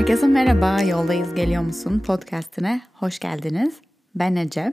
Herkese merhaba, Yoldayız Geliyor Musun podcastine hoş geldiniz. Ben Ece.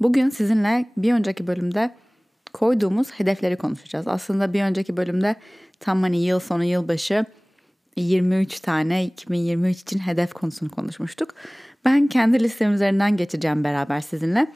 Bugün sizinle bir önceki bölümde koyduğumuz hedefleri konuşacağız. Aslında bir önceki bölümde tam hani yıl sonu yılbaşı 23 tane 2023 için hedef konusunu konuşmuştuk. Ben kendi listem üzerinden geçeceğim beraber sizinle.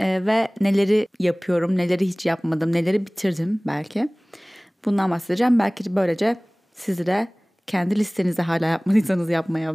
Ee, ve neleri yapıyorum, neleri hiç yapmadım, neleri bitirdim belki. Bundan bahsedeceğim. Belki böylece sizi de kendi listenizi hala yapmadıysanız yapmaya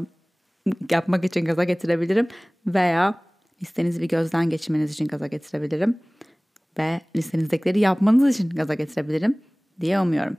yapmak için gaza getirebilirim veya listenizi bir gözden geçirmeniz için gaza getirebilirim ve listenizdekileri yapmanız için gaza getirebilirim diye umuyorum.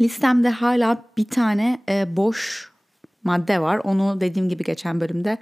Listemde hala bir tane e, boş madde var. Onu dediğim gibi geçen bölümde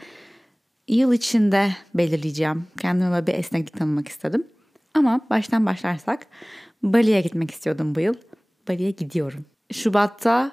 yıl içinde belirleyeceğim. Kendime böyle bir esneklik tanımak istedim. Ama baştan başlarsak Bali'ye gitmek istiyordum bu yıl. Bali'ye gidiyorum. Şubat'ta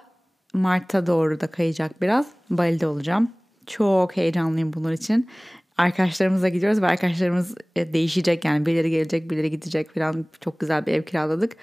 Mart'a doğru da kayacak biraz. Bali'de olacağım. Çok heyecanlıyım bunun için. Arkadaşlarımızla gidiyoruz ve arkadaşlarımız e, değişecek yani birileri gelecek birileri gidecek falan çok güzel bir ev kiraladık.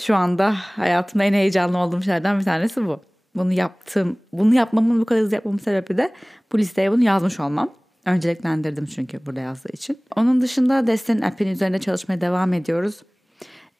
Şu anda hayatımda en heyecanlı olduğum şeylerden bir tanesi bu. Bunu yaptım. Bunu yapmamın bu kadar hızlı yapmamın sebebi de bu listeye bunu yazmış olmam. Önceliklendirdim çünkü burada yazdığı için. Onun dışında Deste'nin app'in üzerinde çalışmaya devam ediyoruz.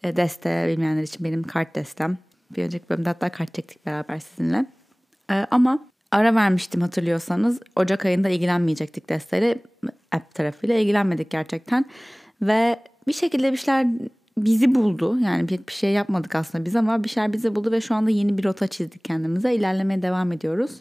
E, Deste bilmeyenler için benim kart destem. Bir önceki bölümde hatta kart çektik beraber sizinle. E, ama ara vermiştim hatırlıyorsanız. Ocak ayında ilgilenmeyecektik Deste'yle. App tarafıyla ilgilenmedik gerçekten. Ve bir şekilde bir şeyler bizi buldu. Yani bir, bir şey yapmadık aslında biz ama bir şeyler bizi buldu ve şu anda yeni bir rota çizdik kendimize. İlerlemeye devam ediyoruz.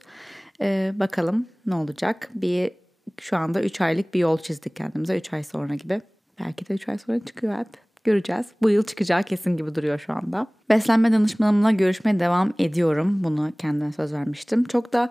Ee, bakalım ne olacak. Bir şu anda 3 aylık bir yol çizdik kendimize. 3 ay sonra gibi. Belki de 3 ay sonra çıkıyor hep. Göreceğiz. Bu yıl çıkacağı kesin gibi duruyor şu anda. Beslenme danışmanımla görüşmeye devam ediyorum. Bunu kendime söz vermiştim. Çok da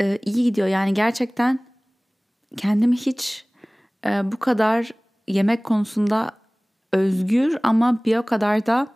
e, iyi gidiyor. Yani gerçekten kendimi hiç e, bu kadar yemek konusunda özgür ama bir o kadar da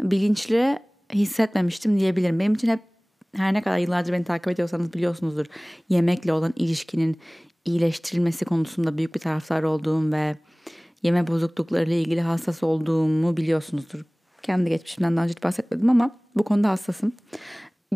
bilinçli hissetmemiştim diyebilirim. Benim için hep her ne kadar yıllarca beni takip ediyorsanız biliyorsunuzdur. Yemekle olan ilişkinin iyileştirilmesi konusunda büyük bir taraftar olduğum ve yeme bozukluklarıyla ilgili hassas olduğumu biliyorsunuzdur. Kendi geçmişimden daha önce hiç bahsetmedim ama bu konuda hassasım.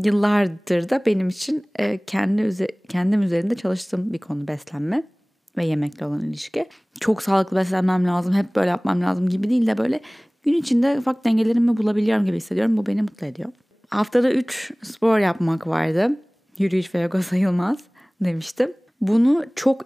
Yıllardır da benim için e, kendi kendim üzerinde çalıştığım bir konu beslenme ve yemekle olan ilişki. Çok sağlıklı beslenmem lazım, hep böyle yapmam lazım gibi değil de böyle gün içinde ufak dengelerimi bulabiliyorum gibi hissediyorum. Bu beni mutlu ediyor. Haftada 3 spor yapmak vardı. Yürüyüş ve yoga sayılmaz demiştim. Bunu çok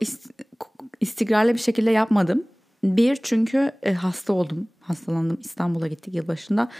istikrarlı bir şekilde yapmadım. Bir çünkü e, hasta oldum. Hastalandım. İstanbul'a gittik yılbaşında.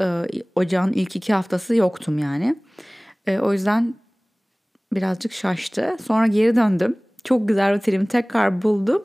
E, ocağın ilk iki haftası yoktum yani. E, o yüzden birazcık şaştı. Sonra geri döndüm. Çok güzel rutinimi tekrar buldum.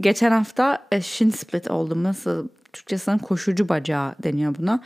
Geçen hafta e, shin split oldum. Nasıl Türkçesinin koşucu bacağı deniyor buna.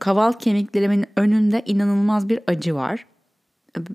Kaval kemiklerimin önünde inanılmaz bir acı var.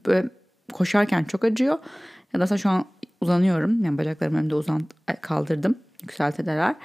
Böyle koşarken çok acıyor. Ya da şu an uzanıyorum. Yani bacaklarımı önümde uzan e, kaldırdım. Yükseltedeler.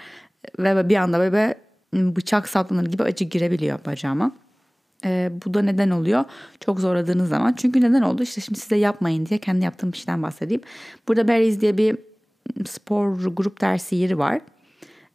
Ve bir anda böyle bıçak saplanır gibi acı girebiliyor bacağıma. E, bu da neden oluyor? Çok zorladığınız zaman. Çünkü neden oldu? İşte şimdi size yapmayın diye kendi yaptığım şeyden bahsedeyim. Burada Berries diye bir spor grup dersi yeri var.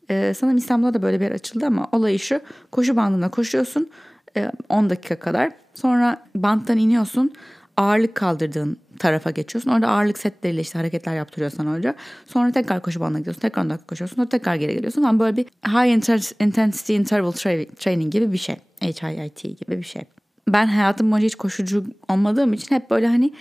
E, sanırım İstanbul'da da böyle bir yer açıldı ama olayı şu. Koşu bandına koşuyorsun e, 10 dakika kadar. Sonra banttan iniyorsun ağırlık kaldırdığın tarafa geçiyorsun. Orada ağırlık setleriyle işte hareketler yaptırıyor sana hoca. Sonra tekrar koşu bandına gidiyorsun. Tekrar 10 dakika koşuyorsun. Sonra tekrar geri geliyorsun. Yani böyle bir high intensity interval training gibi bir şey. HIIT gibi bir şey. Ben hayatım boyunca hiç koşucu olmadığım için hep böyle hani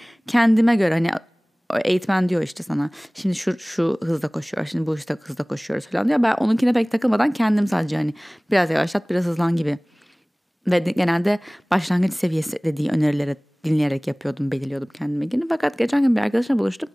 kendime göre hani eğitmen diyor işte sana şimdi şu şu hızda koşuyor şimdi bu işte hızda koşuyoruz falan diyor. Ben onunkine pek takılmadan kendim sadece hani biraz yavaşlat biraz hızlan gibi. Ve genelde başlangıç seviyesi dediği önerilere dinleyerek yapıyordum, belirliyordum kendime günü. Fakat geçen gün bir arkadaşımla buluştum.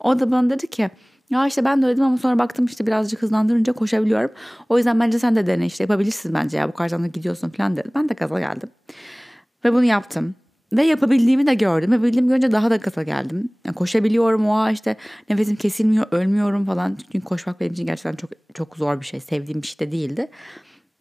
O da bana dedi ki ya işte ben de öyle dedim ama sonra baktım işte birazcık hızlandırınca koşabiliyorum. O yüzden bence sen de dene işte yapabilirsin bence ya bu kadar gidiyorsun falan dedi. Ben de gaza geldim. Ve bunu yaptım. Ve yapabildiğimi de gördüm. Ve bildiğimi görünce daha da gaza geldim. Yani koşabiliyorum. Oha işte nefesim kesilmiyor, ölmüyorum falan. Çünkü koşmak benim için gerçekten çok çok zor bir şey. Sevdiğim bir şey de değildi.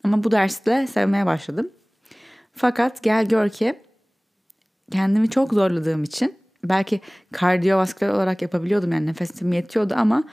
Ama bu dersle sevmeye başladım. Fakat gel gör ki kendimi çok zorladığım için belki kardiyovasküler olarak yapabiliyordum yani nefesim yetiyordu ama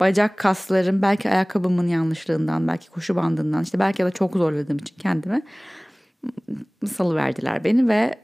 bacak kaslarım belki ayakkabımın yanlışlığından belki koşu bandından işte belki de çok zorladığım için kendimi salı verdiler beni ve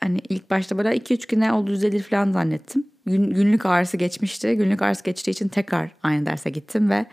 hani ilk başta böyle 2-3 güne oldu düzelir falan zannettim. Gün, günlük ağrısı geçmişti. Günlük ağrısı geçtiği için tekrar aynı derse gittim ve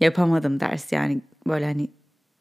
yapamadım ders. Yani böyle hani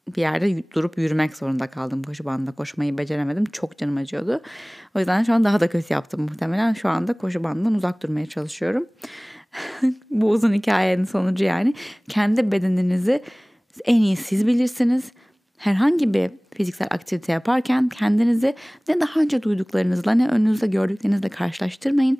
bir yerde durup yürümek zorunda kaldım koşu bandında koşmayı beceremedim. Çok canım acıyordu. O yüzden şu an daha da kötü yaptım muhtemelen. Şu anda koşu bandından uzak durmaya çalışıyorum. Bu uzun hikayenin sonucu yani kendi bedeninizi en iyi siz bilirsiniz. Herhangi bir fiziksel aktivite yaparken kendinizi ne daha önce duyduklarınızla ne önünüzde gördüklerinizle karşılaştırmayın.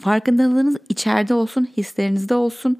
Farkındalığınız içeride olsun, hislerinizde olsun.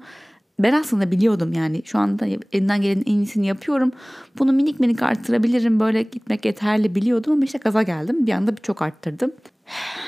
Ben aslında biliyordum yani şu anda elinden gelenin en iyisini yapıyorum. Bunu minik minik arttırabilirim böyle gitmek yeterli biliyordum ama işte gaza geldim. Bir anda çok arttırdım.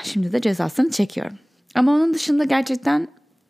Şimdi de cezasını çekiyorum. Ama onun dışında gerçekten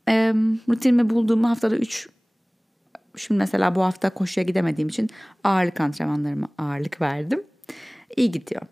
e, rutinimi bulduğum haftada 3 Şimdi mesela bu hafta koşuya gidemediğim için ağırlık antrenmanlarıma ağırlık verdim. İyi gidiyor.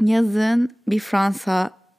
Yazın bir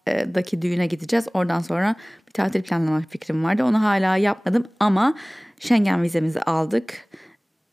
Fransa'daki düğüne gideceğiz. Oradan sonra bir tatil planlama fikrim vardı. Onu hala yapmadım ama Schengen vizemizi aldık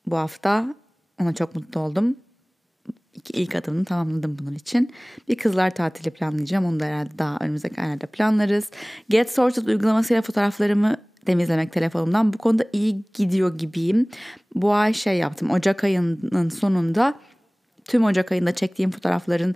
bu hafta. Ona çok mutlu oldum. İki ilk adımını tamamladım bunun için. Bir kızlar tatili planlayacağım. Onu da herhalde daha önümüzdeki aylarda planlarız. Get Sorted uygulamasıyla fotoğraflarımı temizlemek telefonumdan. Bu konuda iyi gidiyor gibiyim. Bu ay şey yaptım. Ocak ayının sonunda tüm Ocak ayında çektiğim fotoğrafların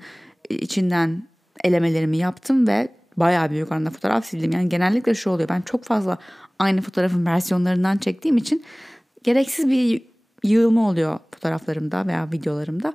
içinden elemelerimi yaptım ve bayağı büyük oranda fotoğraf sildim. Yani genellikle şu oluyor. Ben çok fazla aynı fotoğrafın versiyonlarından çektiğim için gereksiz bir yığılma oluyor fotoğraflarımda veya videolarımda.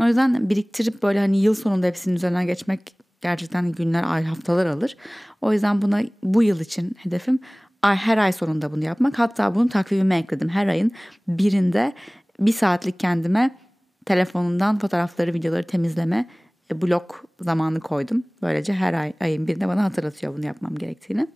O yüzden biriktirip böyle hani yıl sonunda hepsinin üzerinden geçmek gerçekten günler, ay, haftalar alır. O yüzden buna bu yıl için hedefim ay, her ay sonunda bunu yapmak. Hatta bunu takvimime ekledim. Her ayın birinde bir saatlik kendime telefonumdan fotoğrafları, videoları temizleme blok zamanı koydum. Böylece her ay ayın birinde bana hatırlatıyor bunu yapmam gerektiğini.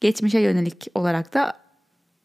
Geçmişe yönelik olarak da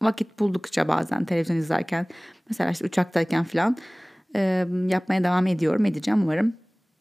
vakit buldukça bazen televizyon izlerken mesela işte uçaktayken falan e, yapmaya devam ediyorum edeceğim umarım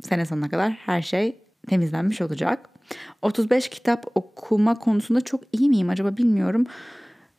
sene sonuna kadar her şey temizlenmiş olacak. 35 kitap okuma konusunda çok iyi miyim acaba bilmiyorum.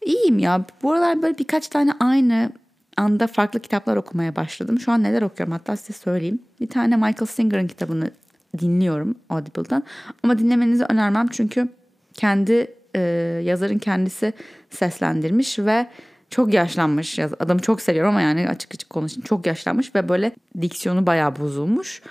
İyiyim ya. Bu aralar böyle birkaç tane aynı anda farklı kitaplar okumaya başladım. Şu an neler okuyorum hatta size söyleyeyim. Bir tane Michael Singer'ın kitabını dinliyorum Audible'dan. Ama dinlemenizi önermem çünkü kendi e, yazarın kendisi seslendirmiş ve çok yaşlanmış. Adamı çok seviyorum ama yani açık açık konuşayım. Çok yaşlanmış ve böyle diksiyonu bayağı bozulmuş.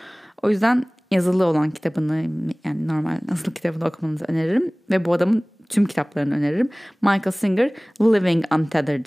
O yüzden yazılı olan kitabını yani normal yazılı kitabını okumanızı öneririm. Ve bu adamın tüm kitaplarını öneririm. Michael Singer Living Untethered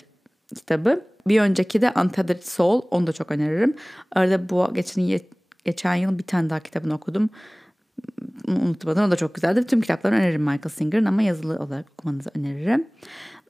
kitabı. Bir önceki de Untethered Soul onu da çok öneririm. Arada bu geçen, geçen yıl bir tane daha kitabını okudum. Unutmadım o da çok güzeldi. Tüm kitaplarını öneririm Michael Singer'ın ama yazılı olarak okumanızı öneririm.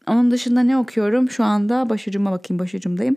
Onun dışında ne okuyorum? Şu anda başucuma bakayım başucumdayım.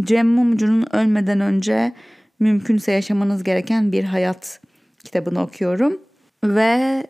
Cem Mumcu'nun ölmeden önce mümkünse yaşamanız gereken bir hayat kitabını okuyorum. Ve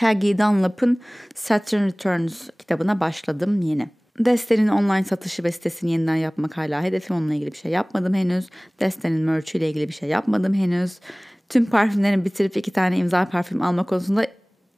Kagi Dunlap'ın Saturn Returns kitabına başladım yeni. Deste'nin online satışı ve sitesini yeniden yapmak hala hedefim. Onunla ilgili bir şey yapmadım henüz. Deste'nin merch ile ilgili bir şey yapmadım henüz. Tüm parfümlerini bitirip iki tane imza parfüm alma konusunda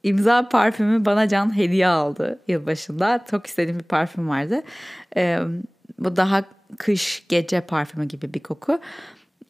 imza parfümü bana Can hediye aldı yılbaşında. Çok istediğim bir parfüm vardı. Ee, bu daha kış gece parfümü gibi bir koku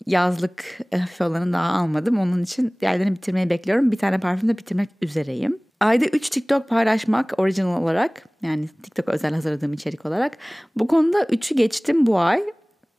yazlık hafif daha almadım. Onun için diğerlerini bitirmeyi bekliyorum. Bir tane parfüm de bitirmek üzereyim. Ayda 3 TikTok paylaşmak original olarak yani TikTok özel hazırladığım içerik olarak. Bu konuda 3'ü geçtim bu ay.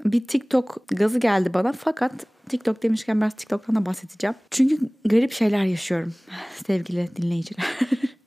Bir TikTok gazı geldi bana fakat TikTok demişken biraz TikTok'tan da bahsedeceğim. Çünkü garip şeyler yaşıyorum sevgili dinleyiciler.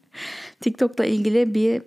TikTok'la ilgili bir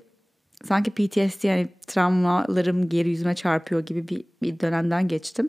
sanki PTSD yani travmalarım geri yüzüme çarpıyor gibi bir, bir dönemden geçtim.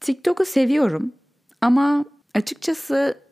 TikTok'u seviyorum ama açıkçası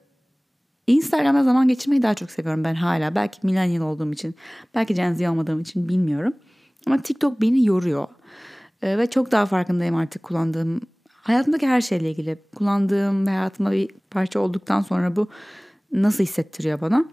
Instagram'da zaman geçirmeyi daha çok seviyorum ben hala. Belki millennial olduğum için, belki Gen Z olmadığım için bilmiyorum. Ama TikTok beni yoruyor. Ee, ve çok daha farkındayım artık kullandığım, hayatımdaki her şeyle ilgili. Kullandığım ve hayatımda bir parça olduktan sonra bu nasıl hissettiriyor bana.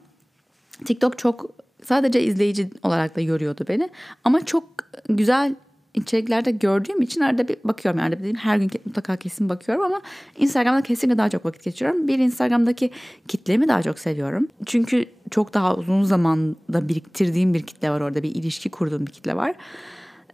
TikTok çok sadece izleyici olarak da yoruyordu beni. Ama çok güzel içeriklerde gördüğüm için arada bir bakıyorum. Yani dediğim her gün mutlaka kesin bakıyorum ama Instagram'da kesinlikle daha çok vakit geçiriyorum. Bir Instagram'daki kitlemi daha çok seviyorum. Çünkü çok daha uzun zamanda biriktirdiğim bir kitle var orada. Bir ilişki kurduğum bir kitle var.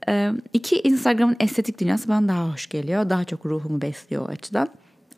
Ee, iki Instagram'ın estetik dünyası bana daha hoş geliyor. Daha çok ruhumu besliyor o açıdan.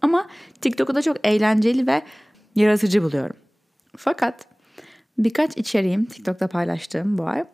Ama TikTok'u da çok eğlenceli ve yaratıcı buluyorum. Fakat birkaç içeriğim TikTok'ta paylaştığım bu ay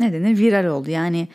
nedeni viral oldu. Yani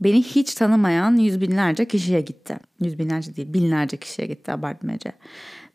beni hiç tanımayan yüz binlerce kişiye gitti. Yüz binlerce değil binlerce kişiye gitti abartmaca.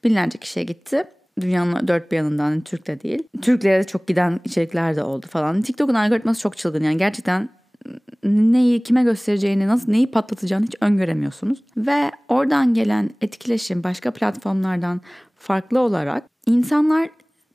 Binlerce kişiye gitti. Dünyanın dört bir yanından yani Türk de değil. Türklere de çok giden içerikler de oldu falan. TikTok'un algoritması çok çılgın yani gerçekten neyi kime göstereceğini, nasıl neyi patlatacağını hiç öngöremiyorsunuz. Ve oradan gelen etkileşim başka platformlardan farklı olarak insanlar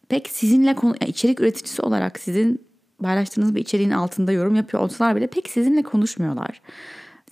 pek sizinle konu içerik üreticisi olarak sizin paylaştığınız bir içeriğin altında yorum yapıyor olsalar bile pek sizinle konuşmuyorlar.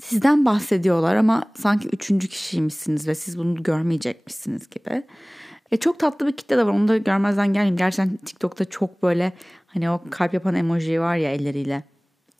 Sizden bahsediyorlar ama sanki üçüncü kişiymişsiniz ve siz bunu görmeyecekmişsiniz gibi. E çok tatlı bir kitle de var onu da görmezden gelmeyeyim. Gerçekten TikTok'ta çok böyle hani o kalp yapan emoji var ya elleriyle.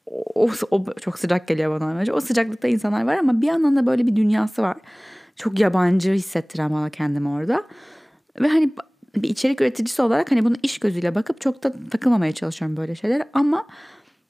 O, o çok sıcak geliyor bana emoji. O sıcaklıkta insanlar var ama bir yandan da böyle bir dünyası var. Çok yabancı hissettiren bana kendimi orada. Ve hani bir içerik üreticisi olarak hani bunu iş gözüyle bakıp çok da takılmamaya çalışıyorum böyle şeylere ama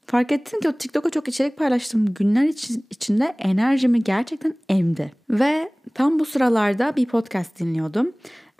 fark ettim ki o TikTok'a çok içerik paylaştığım günler için, içinde enerjimi gerçekten emdi. Ve tam bu sıralarda bir podcast dinliyordum.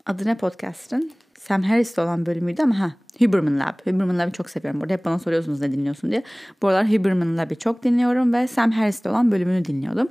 Adı ne podcast'ın? Sam Harris'te olan bölümüydü ama ha Huberman Lab. Huberman Lab'ı çok seviyorum. Burada hep bana soruyorsunuz ne dinliyorsun diye. Bu aralar Huberman Lab'ı çok dinliyorum ve Sam Harris'te olan bölümünü dinliyordum.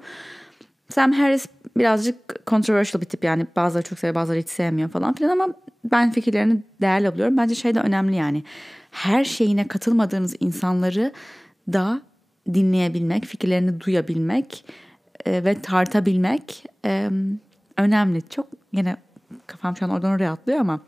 Sam Harris birazcık controversial bir tip yani bazıları çok seviyor bazıları hiç sevmiyor falan filan ama ben fikirlerini değerli buluyorum. Bence şey de önemli yani her şeyine katılmadığınız insanları da dinleyebilmek, fikirlerini duyabilmek e, ve tartabilmek e, önemli. Çok yine kafam şu an oradan oraya atlıyor ama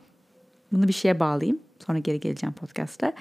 bunu bir şeye bağlayayım. Sonra geri geleceğim podcast'te.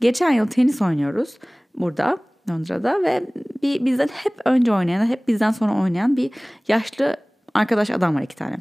Geçen yıl tenis oynuyoruz burada Londra'da ve bir bizden hep önce oynayan, hep bizden sonra oynayan bir yaşlı arkadaş adam var iki tane.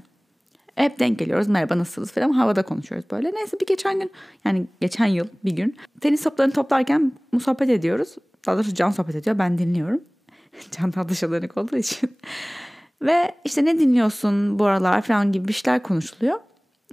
Hep denk geliyoruz. Merhaba nasılsınız falan. Havada konuşuyoruz böyle. Neyse bir geçen gün yani geçen yıl bir gün tenis toplarını toplarken sohbet ediyoruz. Daha doğrusu Can sohbet ediyor. Ben dinliyorum. Can tatlışalarınık olduğu için. Ve işte ne dinliyorsun bu aralar falan gibi bir şeyler konuşuluyor.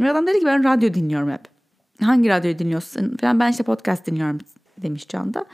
Ve adam dedi ki ben radyo dinliyorum hep. Hangi radyoyu dinliyorsun falan. Ben işte podcast dinliyorum demiş Can da.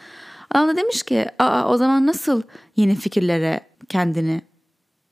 Adam da demiş ki Aa, o zaman nasıl yeni fikirlere kendini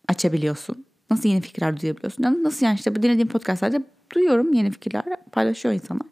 açabiliyorsun? Nasıl yeni fikirler duyabiliyorsun? Yani nasıl yani işte bu dinlediğim podcastlerde duyuyorum yeni fikirler paylaşıyor insanlar.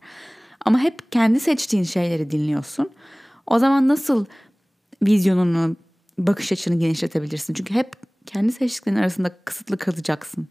Ama hep kendi seçtiğin şeyleri dinliyorsun. O zaman nasıl vizyonunu, bakış açını genişletebilirsin? Çünkü hep kendi seçtiklerin arasında kısıtlı kalacaksın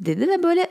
dedi ve böyle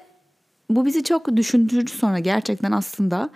bu bizi çok düşündürücü sonra gerçekten aslında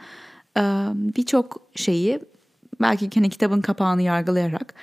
birçok şeyi belki kendi kitabın kapağını yargılayarak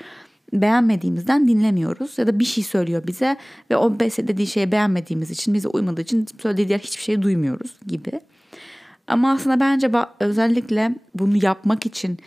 beğenmediğimizden dinlemiyoruz ya da bir şey söylüyor bize ve o dediği şeye beğenmediğimiz için bize uymadığı için söylediği diğer hiçbir şeyi duymuyoruz gibi. Ama aslında bence özellikle bunu yapmak için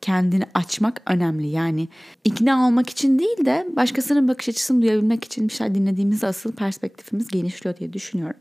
kendini açmak önemli. Yani ikna olmak için değil de başkasının bakış açısını duyabilmek için bir şey dinlediğimizde asıl perspektifimiz genişliyor diye düşünüyorum.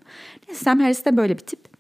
Sam Harris de böyle bir tip.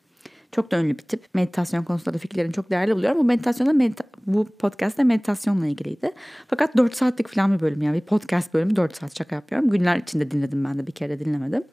Çok da ünlü bir tip. Meditasyon konusunda da fikirlerini çok değerli buluyorum. Bu meditasyonda medita- bu podcast'te meditasyonla ilgiliydi. Fakat 4 saatlik falan bir bölüm yani bir podcast bölümü 4 saat şaka yapıyorum. Günler içinde dinledim ben de bir kere dinlemedim.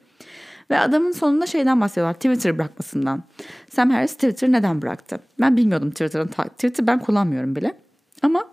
Ve adamın sonunda şeyden bahsediyorlar. Twitter bırakmasından. Sam Harris Twitter neden bıraktı? Ben bilmiyordum Twitter'ın. Twitter ben kullanmıyorum bile. Ama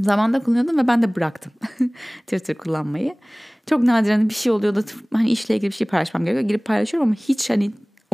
zamanda kullanıyordum ve ben de bıraktım Twitter kullanmayı. Çok nadiren bir şey oluyor da hani işle ilgili bir şey paylaşmam gerekiyor. Girip paylaşıyorum ama hiç hani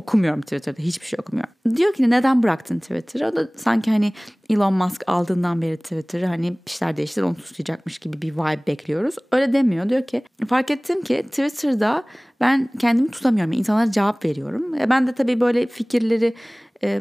okumuyorum Twitter'da hiçbir şey okumuyorum. Diyor ki neden bıraktın Twitter'ı? O da sanki hani Elon Musk aldığından beri Twitter'ı hani bir şeyler değiştir onu tutacakmış gibi bir vibe bekliyoruz. Öyle demiyor. Diyor ki fark ettim ki Twitter'da ben kendimi tutamıyorum. İnsanlara cevap veriyorum. E, ben de tabii böyle fikirleri e,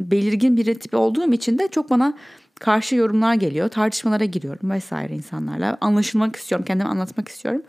belirgin bir tipi olduğum için de çok bana karşı yorumlar geliyor. Tartışmalara giriyorum vesaire insanlarla. Anlaşılmak istiyorum. Kendimi anlatmak istiyorum.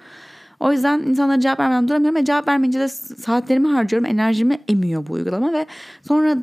O yüzden insanlara cevap vermeden duramıyorum ve cevap vermeyince de saatlerimi harcıyorum. Enerjimi emiyor bu uygulama ve sonra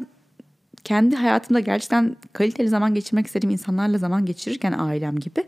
kendi hayatımda gerçekten kaliteli zaman geçirmek istediğim insanlarla zaman geçirirken ailem gibi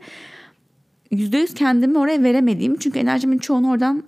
%100 kendimi oraya veremediğim çünkü enerjimin çoğunu oradan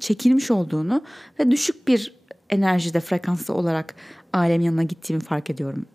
çekilmiş olduğunu ve düşük bir enerjide frekansı olarak ailem yanına gittiğimi fark ediyorum.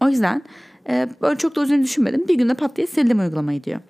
O yüzden böyle çok da uzun düşünmedim. Bir günde pat diye sildim uygulamayı diyor.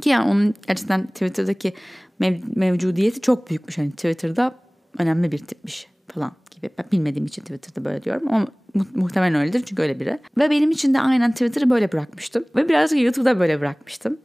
Ki yani onun gerçekten Twitter'daki mev- mevcudiyeti çok büyükmüş. Hani Twitter'da önemli bir tipmiş falan gibi. Ben bilmediğim için Twitter'da böyle diyorum ama mu- muhtemelen öyledir çünkü öyle biri. Ve benim için de aynen Twitter'ı böyle bırakmıştım. Ve birazcık YouTube'da böyle bırakmıştım.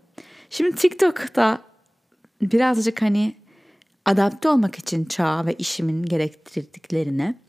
Şimdi TikTok'ta birazcık hani adapte olmak için çağa ve işimin gerektirdiklerine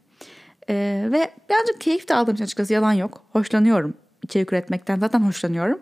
ee, ve birazcık keyif de aldım açıkçası yalan yok. Hoşlanıyorum içerik üretmekten zaten hoşlanıyorum.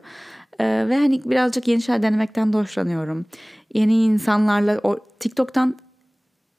Ee, ve hani birazcık yeni şeyler denemekten de hoşlanıyorum. Yeni insanlarla o TikTok'tan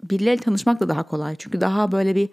birileriyle tanışmak da daha kolay. Çünkü daha böyle bir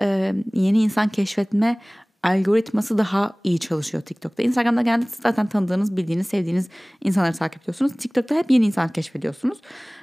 e, yeni insan keşfetme algoritması daha iyi çalışıyor TikTok'ta. Instagram'da genelde zaten tanıdığınız, bildiğiniz, sevdiğiniz insanları takip ediyorsunuz. TikTok'ta hep yeni insan keşfediyorsunuz.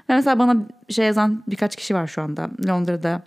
Ve mesela bana şey yazan birkaç kişi var şu anda. Londra'da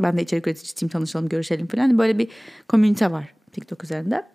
ben de içerik üreticisiyim tanışalım, görüşelim falan. Hani böyle bir komünite var TikTok üzerinde.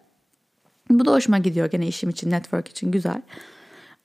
Bu da hoşuma gidiyor gene işim için, network için güzel.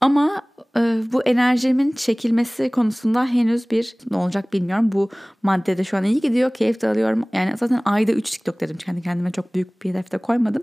Ama e, bu enerjimin çekilmesi konusunda henüz bir ne olacak bilmiyorum. Bu maddede şu an iyi gidiyor. Keyif de alıyorum. Yani zaten ayda 3 TikTok dedim. Kendi kendime çok büyük bir hedefte koymadım.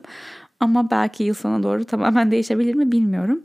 Ama belki yıl sonuna doğru tamamen değişebilir mi bilmiyorum.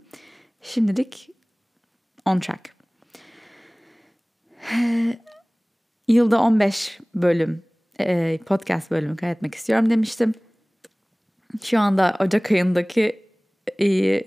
Şimdilik on track. Yılda 15 bölüm e, podcast bölümü kaydetmek istiyorum demiştim. Şu anda Ocak ayındaki e,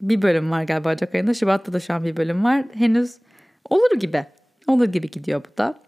bir bölüm var galiba Ocak ayında. Şubat'ta da şu an bir bölüm var. Henüz olur gibi. Olur gibi gidiyor bu da.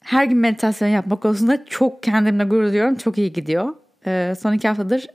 Her gün meditasyon yapmak konusunda çok kendimle gurur duyuyorum. Çok iyi gidiyor. Ee, son iki haftadır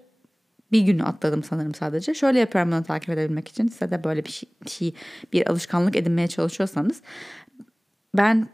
bir günü atladım sanırım sadece. Şöyle yapıyorum bunu takip edebilmek için. Size de böyle bir şey, bir, şey, bir alışkanlık edinmeye çalışıyorsanız. Ben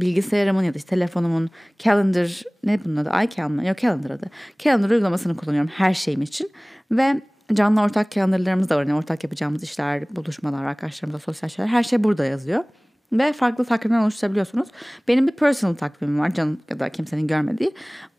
bilgisayarımın ya da işte telefonumun calendar ne bunun adı? iCal Yok calendar adı. Calendar uygulamasını kullanıyorum her şeyim için. Ve canlı ortak calendarlarımız da var. Yani ortak yapacağımız işler, buluşmalar, arkadaşlarımızla sosyal şeyler her şey burada yazıyor. Ve farklı takvimler oluşturabiliyorsunuz. Benim bir personal takvimim var canım ya da kimsenin görmediği.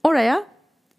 Oraya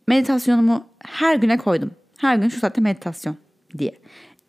meditasyonumu her güne koydum. Her gün şu saatte meditasyon diye.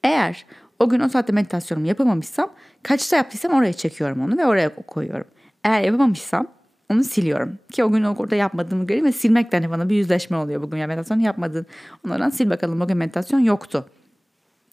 Eğer o gün o saatte meditasyonumu yapamamışsam kaçta yaptıysam oraya çekiyorum onu ve oraya koyuyorum. Eğer yapamamışsam onu siliyorum. Ki o gün orada yapmadığımı göreyim ve silmek de hani bana bir yüzleşme oluyor. Bugün ya meditasyon yapmadın. Onlardan sil bakalım bugün meditasyon yoktu.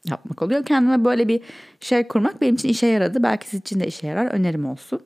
Yapmak oluyor. Kendime böyle bir şey kurmak benim için işe yaradı. Belki sizin için de işe yarar. Önerim olsun.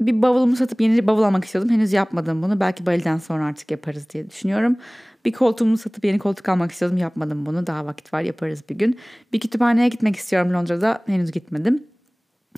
Bir bavulumu satıp yeni bir bavul almak istiyordum. Henüz yapmadım bunu. Belki Bali'den sonra artık yaparız diye düşünüyorum. Bir koltuğumu satıp yeni koltuk almak istiyordum. Yapmadım bunu. Daha vakit var yaparız bir gün. Bir kütüphaneye gitmek istiyorum Londra'da. Henüz gitmedim.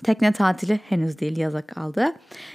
Tekne tatili henüz değil yaza kaldı.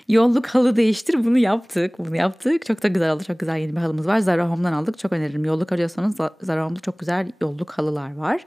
Yolluk halı değiştir bunu yaptık. Bunu yaptık. Çok da güzel oldu. Çok güzel yeni bir halımız var. Zara Home'dan aldık. Çok öneririm. Yolluk arıyorsanız Zara Home'da çok güzel yolluk halılar var.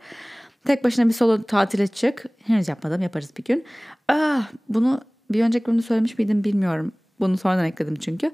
Tek başına bir solo tatile çık. Henüz yapmadım. Yaparız bir gün. Ah, bunu bir önceki bölümde söylemiş miydim bilmiyorum. Bunu sonradan ekledim çünkü.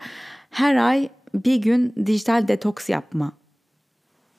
Her ay bir gün dijital detoks yapma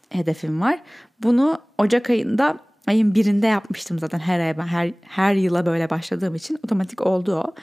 hedefim var. Bunu Ocak ayında ayın birinde yapmıştım zaten her ay ben her, her yıla böyle başladığım için otomatik oldu o.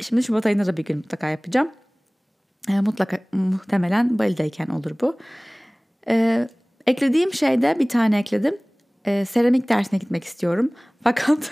Şimdi Şubat ayında da bir gün mutlaka yapacağım. E, mutlaka muhtemelen Bali'deyken olur bu. E, eklediğim şeyde bir tane ekledim. E, seramik dersine gitmek istiyorum. Fakat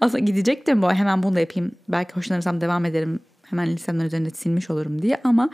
aslında gidecektim bu. Hemen bunu da yapayım. Belki hoşlanırsam devam ederim. Hemen lisemden üzerinde silmiş olurum diye. Ama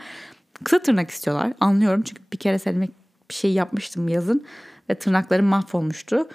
kısa tırnak istiyorlar. Anlıyorum çünkü bir kere seramik bir şey yapmıştım yazın. Ve tırnaklarım mahvolmuştu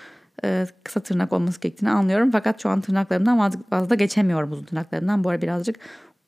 e, kısa tırnak olması gerektiğini anlıyorum. Fakat şu an tırnaklarımdan vaz, vazda geçemiyorum uzun tırnaklarımdan. Bu ara birazcık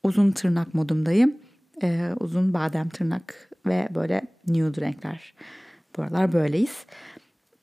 uzun tırnak modumdayım. E, uzun badem tırnak ve böyle nude renkler. Bu aralar böyleyiz.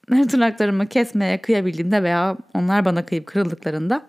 Tırnaklarımı kesmeye kıyabildiğimde veya onlar bana kıyıp kırıldıklarında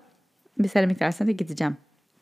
bir seramik dersine de gideceğim.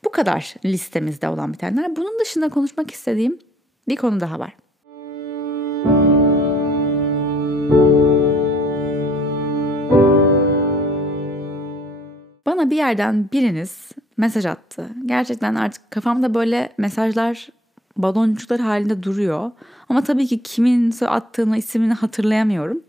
Bu kadar listemizde olan bitenler. Bunun dışında konuşmak istediğim bir konu daha var. Bir yerden biriniz mesaj attı. Gerçekten artık kafamda böyle mesajlar baloncuklar halinde duruyor. Ama tabii ki kimin attığını, ismini hatırlayamıyorum.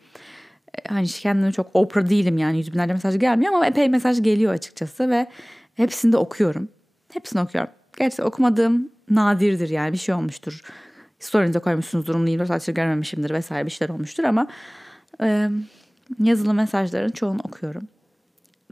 E, hani kendime çok Oprah değilim yani yüz binlerce mesaj gelmiyor ama epey mesaj geliyor açıkçası ve hepsini de okuyorum. Hepsini okuyorum. Gerçi okumadığım nadirdir yani bir şey olmuştur. Story'nize koymuşsunuzdur onu 24 saattir görmemişimdir vesaire bir şeyler olmuştur ama e, yazılı mesajların çoğunu okuyorum.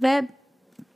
Ve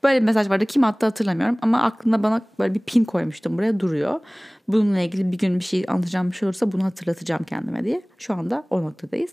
Böyle bir mesaj vardı. Kim attı hatırlamıyorum ama aklımda bana böyle bir pin koymuştum buraya duruyor. Bununla ilgili bir gün bir şey anlatacağım bir şey olursa bunu hatırlatacağım kendime diye. Şu anda o noktadayız.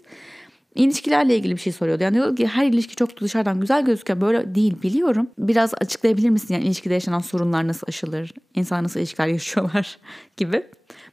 İlişkilerle ilgili bir şey soruyordu. Yani diyor ki her ilişki çok dışarıdan güzel gözüküyor. Böyle değil biliyorum. Biraz açıklayabilir misin? Yani ilişkide yaşanan sorunlar nasıl aşılır? İnsan nasıl ilişkiler yaşıyorlar gibi.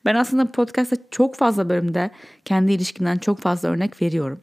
Ben aslında podcast'ta çok fazla bölümde kendi ilişkimden çok fazla örnek veriyorum.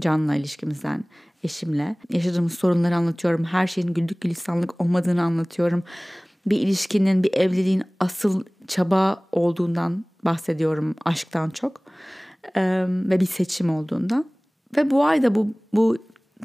Canlı ilişkimizden, eşimle. Yaşadığımız sorunları anlatıyorum. Her şeyin güldük gülistanlık olmadığını anlatıyorum. Bir ilişkinin, bir evliliğin asıl çaba olduğundan bahsediyorum aşktan çok. Ee, ve bir seçim olduğundan. Ve bu ayda bu, bu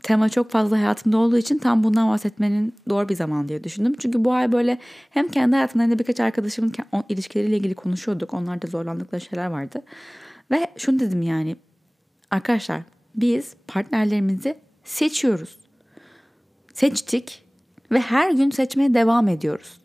tema çok fazla hayatımda olduğu için tam bundan bahsetmenin doğru bir zaman diye düşündüm. Çünkü bu ay böyle hem kendi hayatımda hem de birkaç arkadaşımın ilişkileriyle ilgili konuşuyorduk. Onlarda zorlandıkları şeyler vardı. Ve şunu dedim yani arkadaşlar biz partnerlerimizi seçiyoruz. Seçtik ve her gün seçmeye devam ediyoruz.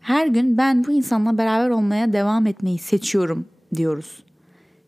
Her gün ben bu insanla beraber olmaya devam etmeyi seçiyorum diyoruz.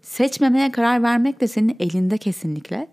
Seçmemeye karar vermek de senin elinde kesinlikle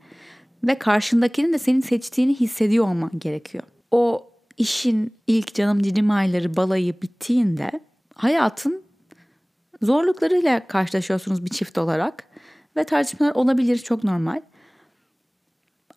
ve karşındakinin de senin seçtiğini hissediyor olman gerekiyor. O işin ilk canım cicim ayları balayı bittiğinde hayatın zorluklarıyla karşılaşıyorsunuz bir çift olarak ve tartışmalar olabilir çok normal.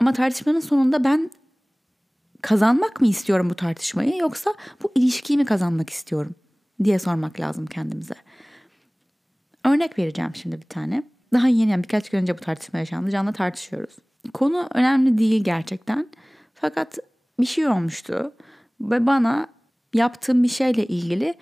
Ama tartışmanın sonunda ben kazanmak mı istiyorum bu tartışmayı yoksa bu ilişkiyi mi kazanmak istiyorum diye sormak lazım kendimize. Örnek vereceğim şimdi bir tane. Daha yeni yani birkaç gün önce bu tartışma yaşandı. Can'la tartışıyoruz. Konu önemli değil gerçekten. Fakat bir şey olmuştu. Ve bana yaptığım bir şeyle ilgili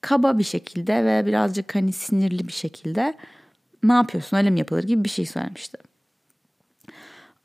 kaba bir şekilde ve birazcık hani sinirli bir şekilde ne yapıyorsun öyle mi yapılır gibi bir şey söylemişti.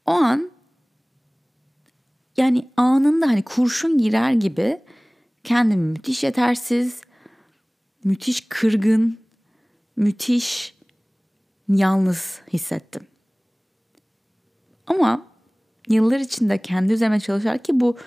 O an yani anında hani kurşun girer gibi kendimi müthiş yetersiz, müthiş kırgın, müthiş yalnız hissettim. Ama yıllar içinde kendi üzerime çalışar ki bu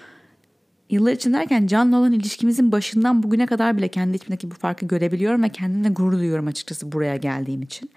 yıllar için derken canlı olan ilişkimizin başından bugüne kadar bile kendi içimdeki bu farkı görebiliyorum ve kendimle gurur duyuyorum açıkçası buraya geldiğim için.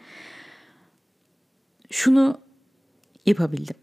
Şunu yapabildim.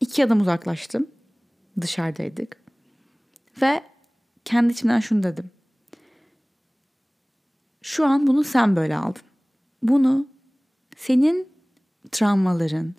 İki adım uzaklaştım. Dışarıdaydık. Ve kendi içimden şunu dedim. Şu an bunu sen böyle aldın. Bunu senin travmaların,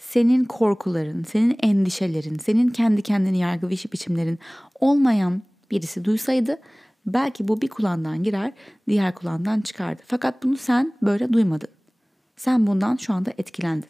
senin korkuların, senin endişelerin, senin kendi kendini yargı biçimlerin olmayan birisi duysaydı belki bu bir kulağından girer, diğer kulağından çıkardı. Fakat bunu sen böyle duymadın. Sen bundan şu anda etkilendin.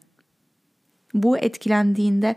Bu etkilendiğinde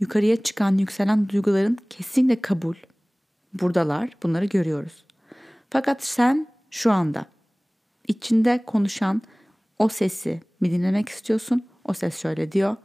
yukarıya çıkan, yükselen duyguların kesinlikle kabul. Buradalar, bunları görüyoruz. Fakat sen şu anda içinde konuşan o sesi mi dinlemek istiyorsun? O ses şöyle diyor.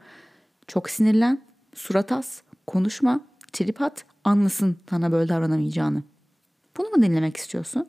Çok sinirlen, surat as, konuşma, trip at, anlasın sana böyle davranamayacağını. Bunu mu dinlemek istiyorsun?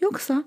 Yoksa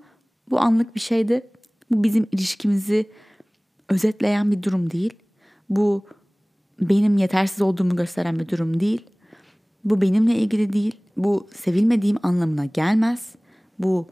bu anlık bir şeydi. Bu bizim ilişkimizi özetleyen bir durum değil. Bu benim yetersiz olduğumu gösteren bir durum değil. Bu benimle ilgili değil. Bu sevilmediğim anlamına gelmez. Bu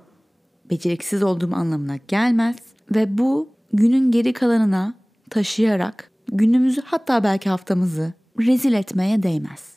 beceriksiz olduğum anlamına gelmez ve bu günün geri kalanına taşıyarak günümüzü hatta belki haftamızı rezil etmeye değmez.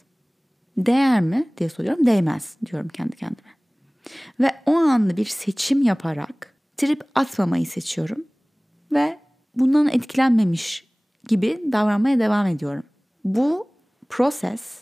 Değer mi diye soruyorum. Değmez diyorum kendi kendime. Ve o anda bir seçim yaparak trip atmamayı seçiyorum ve bundan etkilenmemiş gibi davranmaya devam ediyorum. Bu proses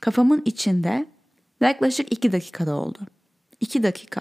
kafamın içinde yaklaşık iki dakikada oldu. İki dakika.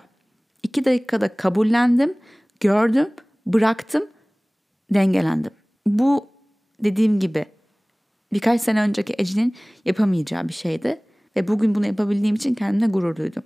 İki dakikada kabullendim, gördüm, bıraktım, dengelendim. Bu dediğim gibi birkaç sene önceki Ece'nin yapamayacağı bir şeydi. Ve bugün bunu yapabildiğim için kendime gurur duydum.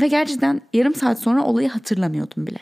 Ve gerçekten yarım saat sonra olayı hatırlamıyordum bile.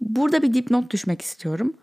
Burada bir dipnot düşmek istiyorum.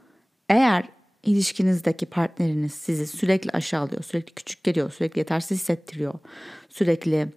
Eğer ilişkinizdeki partneriniz sizi sürekli aşağılıyor, sürekli küçük geliyor, sürekli yetersiz hissettiriyor, sürekli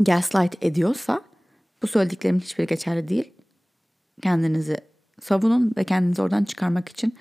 gaslight ediyorsa bu söylediklerimin hiçbiri geçerli değil. Kendinizi savunun ve kendinizi oradan çıkarmak için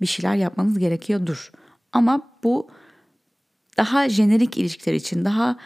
bir şeyler yapmanız gerekiyordur. Ama bu daha jenerik ilişkiler için daha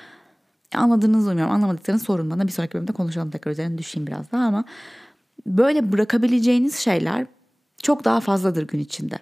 anladığınızı umuyorum. Anlamadıklarınız sorun bana. Bir sonraki bölümde konuşalım tekrar üzerine düşeyim biraz daha ama böyle bırakabileceğiniz şeyler çok daha fazladır gün içinde.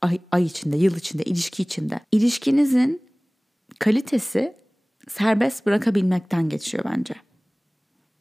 Ay, ay içinde, yıl içinde, ilişki içinde. İlişkinizin kalitesi serbest bırakabilmekten geçiyor bence.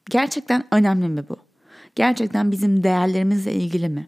Gerçekten önemli mi bu? Gerçekten bizim değerlerimizle ilgili mi?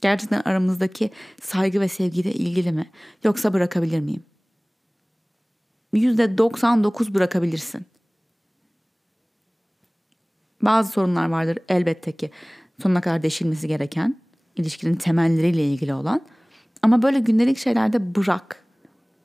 Gerçekten aramızdaki saygı ve sevgiyle ilgili mi? Yoksa bırakabilir miyim? %99 bırakabilirsin. Bazı sorunlar vardır elbette ki sonuna kadar deşilmesi gereken, ilişkinin temelleriyle ilgili olan. Ama böyle gündelik şeylerde bırak.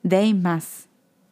Değmez.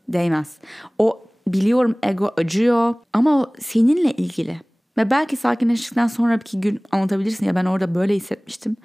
Değmez. O biliyorum ego acıyor ama o seninle ilgili. Ve belki sakinleştikten sonraki gün anlatabilirsin ya ben orada böyle hissetmiştim.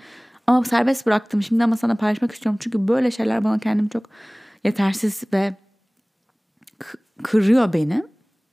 Ama serbest bıraktım şimdi ama sana paylaşmak istiyorum. Çünkü böyle şeyler bana kendimi çok yetersiz ve kırıyor beni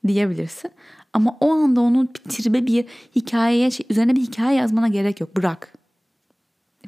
diyebilirsin. Ama o anda onun tribe bir hikayeye, şey, üzerine bir hikaye yazmana gerek yok. Bırak.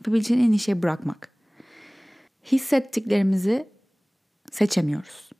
Yapabileceğin en iyi şey bırakmak. Hissettiklerimizi seçemiyoruz.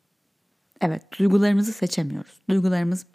Evet, duygularımızı seçemiyoruz. Duygularımız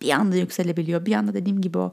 bir anda yükselebiliyor. Bir anda dediğim gibi o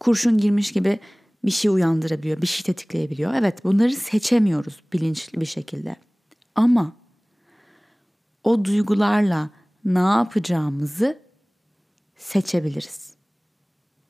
kurşun girmiş gibi bir şey uyandırabiliyor, bir şey tetikleyebiliyor. Evet, bunları seçemiyoruz bilinçli bir şekilde. Ama o duygularla ne yapacağımızı seçebiliriz.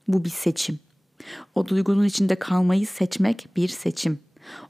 Bu bir seçim. O duygunun içinde kalmayı seçmek bir seçim.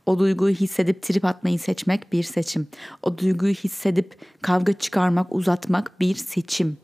O duyguyu hissedip trip atmayı seçmek bir seçim. O duyguyu hissedip kavga çıkarmak, uzatmak bir seçim.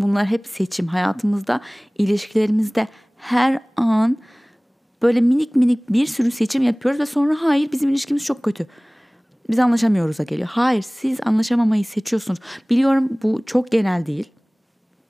Bunlar hep seçim. Hayatımızda, ilişkilerimizde her an böyle minik minik bir sürü seçim yapıyoruz ve sonra hayır bizim ilişkimiz çok kötü. Biz anlaşamıyoruz'a geliyor. Hayır siz anlaşamamayı seçiyorsunuz. Biliyorum bu çok genel değil.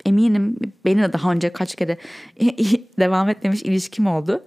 Eminim benim de daha önce kaç kere devam etmemiş ilişkim oldu.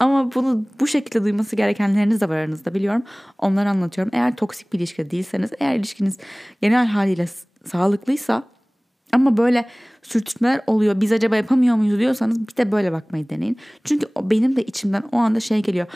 Ama bunu bu şekilde duyması gerekenleriniz de var aranızda biliyorum. Onları anlatıyorum. Eğer toksik bir ilişki değilseniz, eğer ilişkiniz genel haliyle sağlıklıysa ama böyle sürtüşmeler oluyor. Biz acaba yapamıyor muyuz diyorsanız bir de böyle bakmayı deneyin. Çünkü benim de içimden o anda şey geliyor.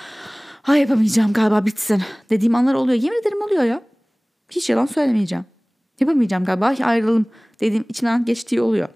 Hay yapamayacağım galiba bitsin dediğim anlar oluyor. Yemin ederim oluyor ya. Hiç yalan söylemeyeceğim. Yapamayacağım galiba ayrılalım dediğim içimden geçtiği oluyor.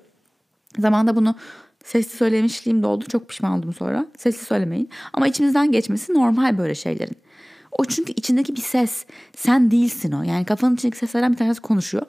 Zamanında bunu sesli söylemişliğim de oldu. Çok pişman oldum sonra. Sesli söylemeyin. Ama içimizden geçmesi normal böyle şeylerin. O çünkü içindeki bir ses. Sen değilsin o. Yani kafanın içindeki seslerden bir tanesi konuşuyor.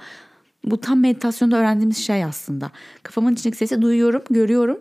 Bu tam meditasyonda öğrendiğimiz şey aslında. Kafamın içindeki sesi duyuyorum, görüyorum.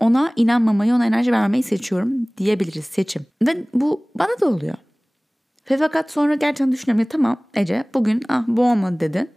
Ona inanmamayı, ona enerji vermeyi seçiyorum diyebiliriz seçim. Ve bu bana da oluyor. Ve fakat sonra gerçekten düşünüyorum ya tamam Ece bugün ah bu olmadı dedin.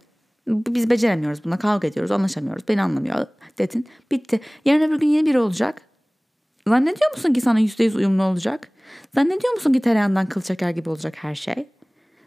Biz beceremiyoruz buna kavga ediyoruz anlaşamıyoruz beni anlamıyor dedin. Bitti. Yarın öbür gün yeni biri olacak. Zannediyor musun ki sana yüzde yüz uyumlu olacak? Zannediyor musun ki tereyağından kıl çeker gibi olacak her şey?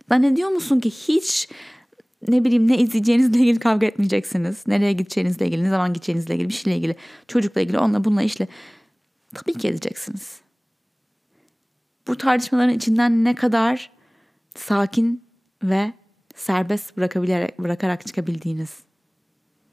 Zannediyor musun ki hiç ne bileyim ne izleyeceğinizle ilgili kavga etmeyeceksiniz. Nereye gideceğinizle ilgili, ne zaman gideceğinizle ilgili, bir şeyle ilgili, çocukla ilgili, onunla bununla işle. Tabii ki edeceksiniz. Bu tartışmaların içinden ne kadar sakin ve serbest bırakabilerek, bırakarak çıkabildiğiniz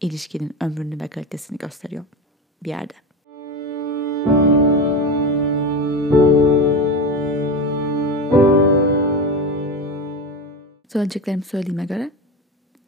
ilişkinin ömrünü ve kalitesini gösteriyor bir yerde. Söyleyeceklerimi söylediğime göre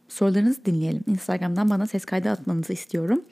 sorularınızı dinleyelim. Instagram'dan bana ses kaydı atmanızı istiyorum.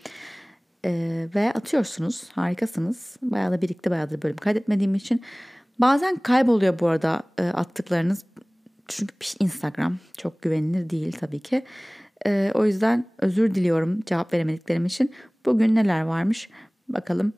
Ee, ve atıyorsunuz. Harikasınız. Bayağı da birikti bayağı da bölüm kaydetmediğim için. Bazen kayboluyor bu arada e, attıklarınız. Çünkü Instagram çok güvenilir değil tabii ki. E, o yüzden özür diliyorum cevap veremediklerim için. Bugün neler varmış bakalım.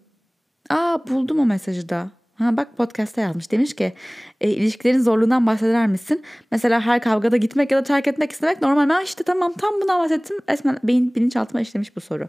Aa buldum o mesajı da. Ha bak podcast'ta yazmış. Demiş ki e, ilişkilerin zorluğundan bahseder misin? Mesela her kavgada gitmek ya da terk etmek istemek normal. Ben işte tamam tam buna bahsettim. Resmen beyin bilinçaltıma işlemiş bu soru.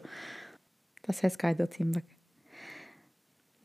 Da ses kaydı atayım bak.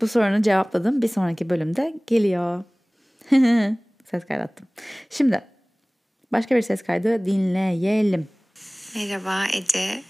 Bu sorunu cevapladım. Bir sonraki bölümde geliyor. ses kaydı attım. Şimdi başka bir ses kaydı dinleyelim. Merhaba Ece.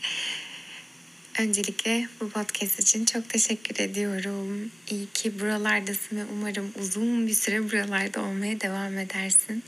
Öncelikle bu podcast için çok teşekkür ediyorum. İyi ki buralardasın ve umarım uzun bir süre buralarda olmaya devam edersin.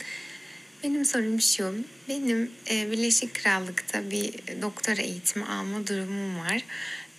Benim sorum şu. Benim e, Birleşik Krallık'ta bir doktora eğitimi alma durumum var.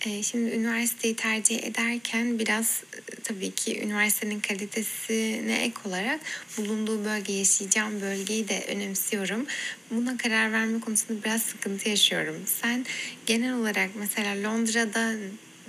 E, şimdi üniversiteyi tercih ederken biraz e, tabii ki üniversitenin kalitesine ek olarak bulunduğu bölge, yaşayacağım bölgeyi de önemsiyorum. Buna karar verme konusunda biraz sıkıntı yaşıyorum. Sen genel olarak mesela Londra'da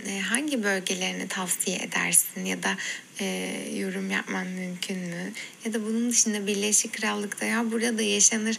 e, hangi bölgelerini tavsiye edersin ya da e, yorum yapman mümkün mü? Ya da bunun dışında Birleşik Krallık'ta ya burada yaşanır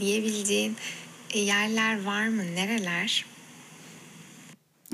diyebileceğin yerler var mı? Nereler?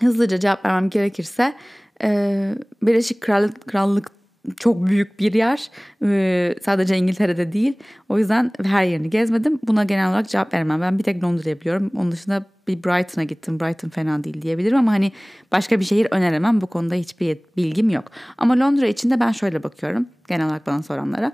Hızlıca cevap vermem gerekirse e, Birleşik Krallık, Krallık çok büyük bir yer. Ee, sadece İngiltere'de değil. O yüzden her yerini gezmedim. Buna genel olarak cevap veremem. Ben bir tek Londra'yı biliyorum. Onun dışında bir Brighton'a gittim. Brighton fena değil diyebilirim ama hani başka bir şehir öneremem. Bu konuda hiçbir bilgim yok. Ama Londra için de ben şöyle bakıyorum. Genel olarak bana soranlara.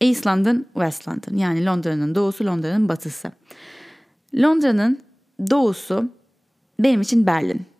East London, West London. Yani Londra'nın doğusu, Londra'nın batısı. Londra'nın doğusu benim için Berlin.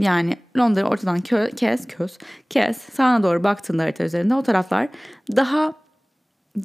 Yani Londra ortadan kö- kes, köz, kes sağına doğru baktığında harita üzerinde o taraflar daha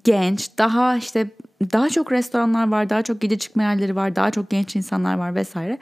genç, daha işte daha çok restoranlar var, daha çok gece çıkma yerleri var, daha çok genç insanlar var vesaire.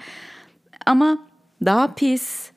Ama daha pis,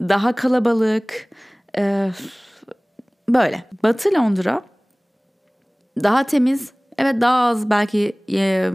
daha kalabalık, e, böyle. Batı Londra daha temiz, evet daha az belki e,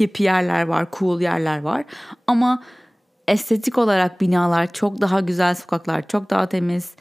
hip yerler var, cool yerler var ama estetik olarak binalar çok daha güzel sokaklar, çok daha temiz.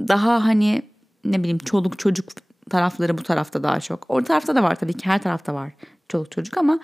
Daha hani ne bileyim çoluk çocuk tarafları bu tarafta daha çok. O tarafta da var tabii ki her tarafta var çoluk çocuk ama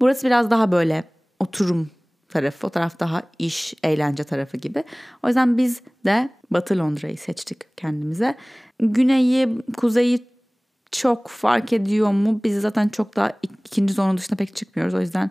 burası biraz daha böyle oturum tarafı. O taraf daha iş, eğlence tarafı gibi. O yüzden biz de Batı Londra'yı seçtik kendimize. Güneyi, kuzeyi çok fark ediyor mu? Biz zaten çok daha ikinci zonun dışına pek çıkmıyoruz. O yüzden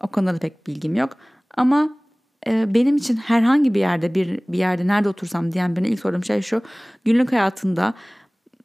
o konuda da pek bilgim yok. Ama benim için herhangi bir yerde bir bir yerde nerede otursam diyen birine ilk sorduğum şey şu. Günlük hayatında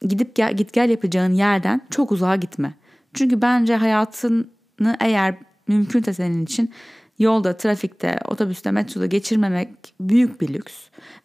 gidip gel, git gel yapacağın yerden çok uzağa gitme. Çünkü bence hayatını eğer mümkünse senin için yolda, trafikte, otobüste, metroda geçirmemek büyük bir lüks.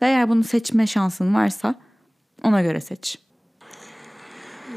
Ve eğer bunu seçme şansın varsa ona göre seç.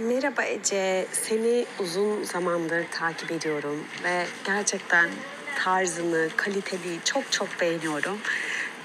Merhaba Ece, seni uzun zamandır takip ediyorum ve gerçekten tarzını, kaliteli çok çok beğeniyorum.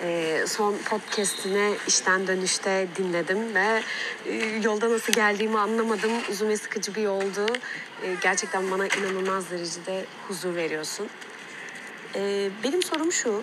Ee, son podcastine işten dönüşte dinledim ve e, yolda nasıl geldiğimi anlamadım. Uzun ve sıkıcı bir yoldu. Ee, gerçekten bana inanılmaz derecede huzur veriyorsun. Ee, benim sorum şu,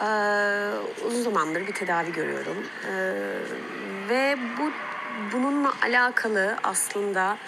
ee, uzun zamandır bir tedavi görüyorum ee, ve bu bununla alakalı aslında e,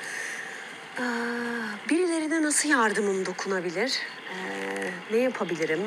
birilerine nasıl yardımım dokunabilir? Ee, ne yapabilirim?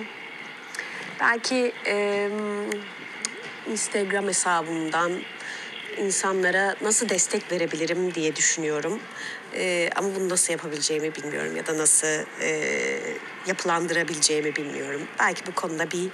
Belki e, Instagram hesabımdan insanlara nasıl destek verebilirim diye düşünüyorum. Ee, ama bunu nasıl yapabileceğimi bilmiyorum ya da nasıl e, yapılandırabileceğimi bilmiyorum. Belki bu konuda bir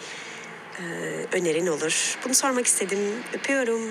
e, önerin olur. Bunu sormak istedim. Öpüyorum.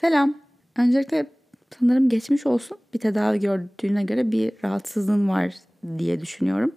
Selam. Öncelikle sanırım geçmiş olsun. Bir tedavi gördüğüne göre bir rahatsızlığın var diye düşünüyorum.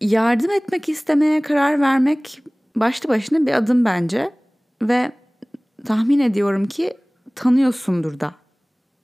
Yardım etmek istemeye karar vermek başlı başına bir adım bence ve tahmin ediyorum ki tanıyorsundur da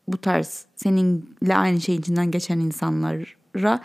bu tarz seninle aynı şey içinden geçen insanlara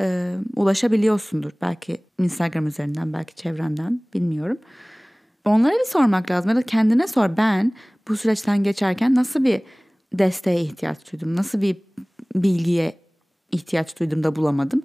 e, ulaşabiliyorsundur. Belki Instagram üzerinden, belki çevrenden bilmiyorum. Onlara bir sormak lazım ya da kendine sor ben bu süreçten geçerken nasıl bir desteğe ihtiyaç duydum, nasıl bir bilgiye ihtiyaç duydum da bulamadım.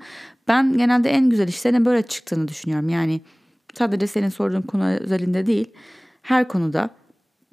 Ben genelde en güzel işlerin böyle çıktığını düşünüyorum. Yani sadece senin sorduğun konu özelinde değil, her konuda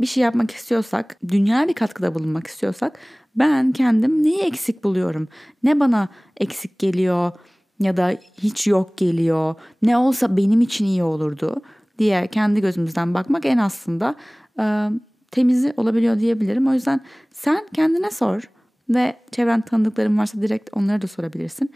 bir şey yapmak istiyorsak, dünyaya bir katkıda bulunmak istiyorsak ben kendim neyi eksik buluyorum? Ne bana eksik geliyor ya da hiç yok geliyor? Ne olsa benim için iyi olurdu diye kendi gözümüzden bakmak en aslında e, temizi olabiliyor diyebilirim. O yüzden sen kendine sor ve çevren tanıdıkların varsa direkt onlara da sorabilirsin.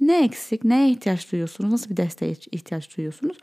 Ne eksik, neye ihtiyaç duyuyorsunuz, nasıl bir desteğe ihtiyaç duyuyorsunuz?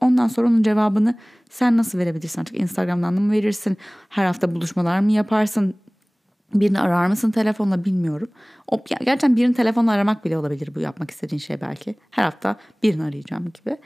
Ondan sonra onun cevabını sen nasıl verebilirsin artık Instagram'dan mı verirsin? Her hafta buluşmalar mı yaparsın? Birini arar mısın telefonla bilmiyorum. O, gerçekten birini telefonla aramak bile olabilir bu yapmak istediğin şey belki. Her hafta birini arayacağım gibi.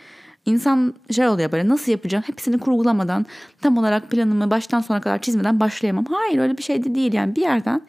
İnsan şey oluyor böyle nasıl yapacağım hepsini kurgulamadan tam olarak planımı baştan sona kadar çizmeden başlayamam. Hayır öyle bir şey de değil yani bir yerden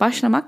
başlamak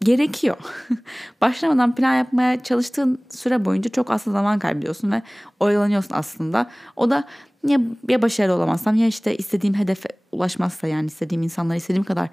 gerekiyor. Başlamadan plan yapmaya çalıştığın süre boyunca çok aslında zaman kaybediyorsun ve oyalanıyorsun aslında. O da ya, ya başarılı olamazsam ya işte istediğim hedefe ulaşmazsa yani istediğim insanlara istediğim kadar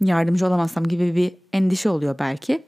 yardımcı olamazsam gibi bir endişe oluyor belki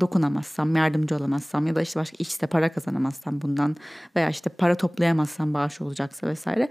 dokunamazsam, yardımcı olamazsam ya da işte başka işte para kazanamazsam bundan veya işte para toplayamazsam bağış olacaksa vesaire.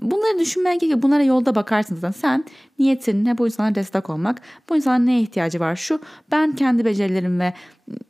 Bunları düşünmeye gerekiyor. Bunlara yolda bakarsın zaten. Sen niyetin ne bu insanlara destek olmak. Bu insanların neye ihtiyacı var? Şu ben kendi becerilerim ve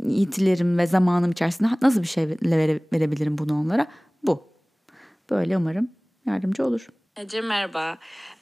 yetilerim ve zamanım içerisinde nasıl bir şey vere, verebilirim bunu onlara? Bu. Böyle umarım yardımcı olur. Ece merhaba.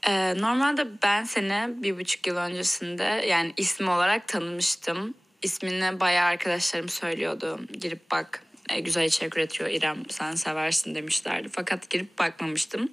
Ee, normalde ben seni bir buçuk yıl öncesinde yani ismi olarak tanımıştım. İsmini bayağı arkadaşlarım söylüyordu. Girip bak e, güzel içerik üretiyor İrem sen seversin demişlerdi. Fakat girip bakmamıştım.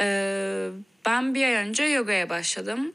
Ee, ben bir ay önce yogaya başladım.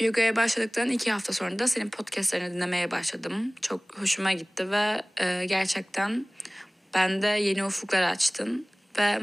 Yogaya başladıktan iki hafta sonra da senin podcastlerini dinlemeye başladım. Çok hoşuma gitti ve e, gerçekten bende yeni ufuklar açtın. Ve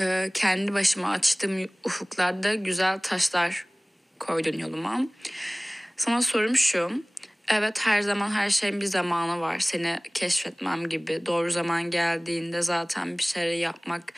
e, kendi başıma açtığım ufuklarda güzel taşlar koydun yoluma. Sana sorum şu. Evet her zaman her şeyin bir zamanı var. Seni keşfetmem gibi. Doğru zaman geldiğinde zaten bir şeyleri yapmak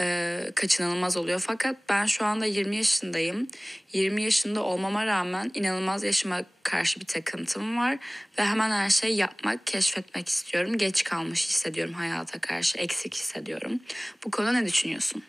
e, kaçınılmaz oluyor. Fakat ben şu anda 20 yaşındayım. 20 yaşında olmama rağmen inanılmaz yaşıma karşı bir takıntım var. Ve hemen her şeyi yapmak, keşfetmek istiyorum. Geç kalmış hissediyorum hayata karşı, eksik hissediyorum. Bu konuda ne düşünüyorsun?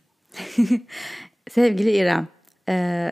Sevgili İrem, e,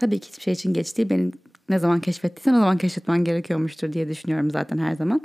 tabii ki hiçbir şey için geç değil. Benim ne zaman keşfettiysen o zaman keşfetmen gerekiyormuştur diye düşünüyorum zaten her zaman.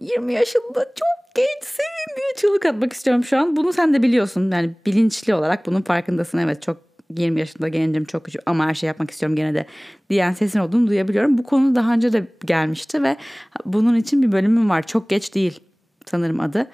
20 yaşında çok gençsin diye çığlık atmak istiyorum şu an. Bunu sen de biliyorsun. Yani bilinçli olarak bunun farkındasın. Evet çok 20 yaşında gencim çok küçük ama her şey yapmak istiyorum gene de diyen sesin olduğunu duyabiliyorum. Bu konu daha önce de gelmişti ve bunun için bir bölümüm var. Çok geç değil sanırım adı.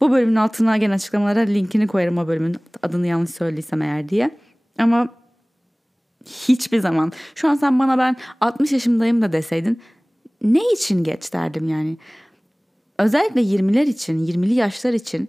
Bu bölümün altına gene açıklamalara linkini koyarım o bölümün adını yanlış söylediysem eğer diye. Ama hiçbir zaman şu an sen bana ben 60 yaşımdayım da deseydin ne için geç derdim yani. Özellikle 20'ler için, 20'li yaşlar için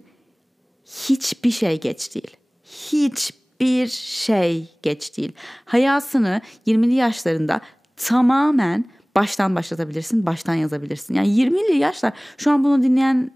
hiçbir şey geç değil. Hiçbir şey geç değil. Hayatını 20'li yaşlarında tamamen baştan başlatabilirsin, baştan yazabilirsin. Yani 20'li yaşlar şu an bunu dinleyen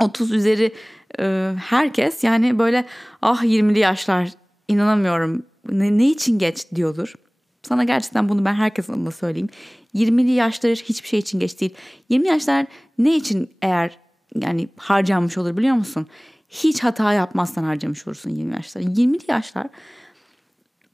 30 üzeri e, herkes yani böyle ah 20'li yaşlar inanamıyorum ne, ne için geç diyordur. Sana gerçekten bunu ben herkesin adına söyleyeyim. 20'li yaşlar hiçbir şey için geç değil. 20 yaşlar ne için eğer yani harcanmış olur biliyor musun? Hiç hata yapmazsan harcamış olursun 20 yaşlar. 20'li yaşlar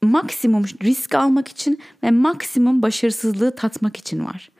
maksimum risk almak için ve maksimum başarısızlığı tatmak için var.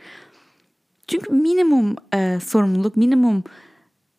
Çünkü minimum e, sorumluluk, minimum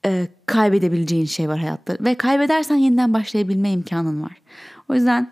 e, kaybedebileceğin şey var hayatta. Ve kaybedersen yeniden başlayabilme imkanın var. O yüzden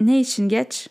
ne için geç?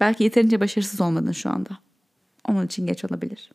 Belki yeterince başarısız olmadın şu anda. Onun için geç olabilir.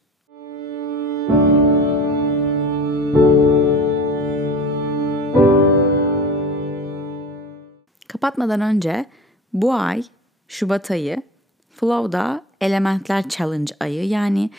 Kapatmadan önce bu ay Şubat ayı Flow'da Elementler Challenge ayı. Yani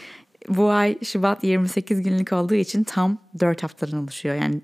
bu ay Şubat 28 günlük olduğu için tam 4 haftadan oluşuyor. Yani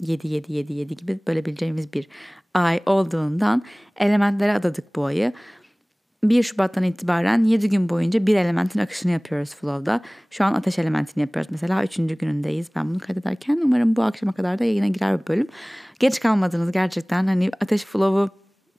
7 7 7 7 gibi bölebileceğimiz bir ay olduğundan elementlere adadık bu ayı. 1 Şubat'tan itibaren 7 gün boyunca bir elementin akışını yapıyoruz Flow'da. Şu an ateş elementini yapıyoruz. Mesela 3. günündeyiz. Ben bunu kaydederken umarım bu akşama kadar da yayına girer bir bölüm. Geç kalmadınız gerçekten. Hani ateş Flow'u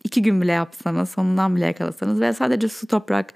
2 gün bile yapsanız, sonundan bile yakalasanız ve sadece su, toprak,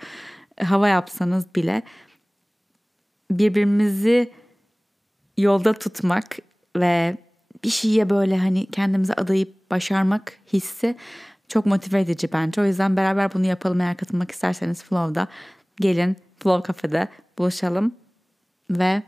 hava yapsanız bile birbirimizi yolda tutmak ve bir şeye böyle hani kendimize adayıp başarmak hissi çok motive edici bence. O yüzden beraber bunu yapalım. Eğer katılmak isterseniz Flow'da gelin Flow Cafe'de buluşalım ve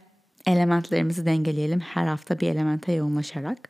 elementlerimizi dengeleyelim. Her hafta bir elemente yoğunlaşarak.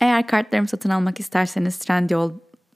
Eğer kartlarımı satın almak isterseniz Trendyol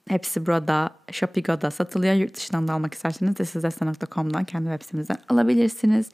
hepsi burada, Shopigo'da satılıyor. Yurt dışından da almak isterseniz de sizestan.com'dan kendi web sitemizden alabilirsiniz.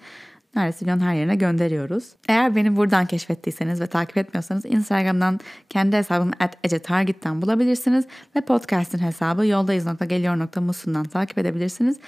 Neredeyse dünyanın her yerine gönderiyoruz. Eğer beni buradan keşfettiyseniz ve takip etmiyorsanız Instagram'dan kendi hesabım @ecetarget'ten bulabilirsiniz ve podcast'in hesabı yoldayız.geliyor.musundan takip edebilirsiniz.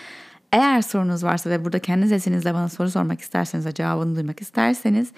Eğer sorunuz varsa ve burada kendi sesinizle bana soru sormak isterseniz ve cevabını duymak isterseniz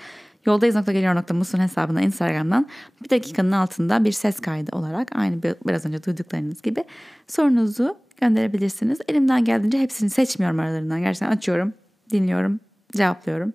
yoldayız.geliyor.musun hesabına Instagram'dan bir dakikanın altında bir ses kaydı olarak aynı biraz önce duyduklarınız gibi sorunuzu gönderebilirsiniz. Elimden geldiğince hepsini seçmiyorum aralarından. Gerçekten açıyorum, dinliyorum, cevaplıyorum.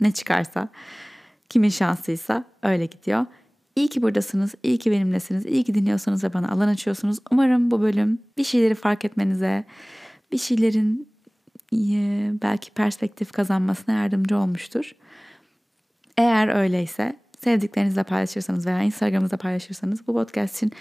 Ne çıkarsa, kimin şansıysa öyle gidiyor. İyi ki buradasınız, iyi ki benimlesiniz, iyi ki dinliyorsanız ve bana alan açıyorsunuz. Umarım bu bölüm bir şeyleri fark etmenize, bir şeylerin e, belki perspektif kazanmasına yardımcı olmuştur. Eğer öyleyse sevdiklerinizle paylaşırsanız veya Instagram'ınızda paylaşırsanız bu podcast için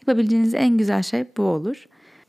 yapabileceğiniz en güzel şey bu olur.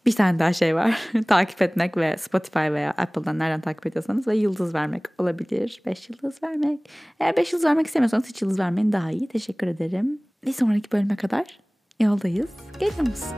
Bir tane daha şey var. takip etmek ve Spotify veya Apple'dan nereden takip ediyorsanız ve yıldız vermek olabilir. 5 yıldız vermek. Eğer 5 yıldız vermek istemiyorsanız hiç yıldız vermeyin daha iyi. Teşekkür ederim. Bir sonraki bölüme kadar yoldayız. Geliyor musun?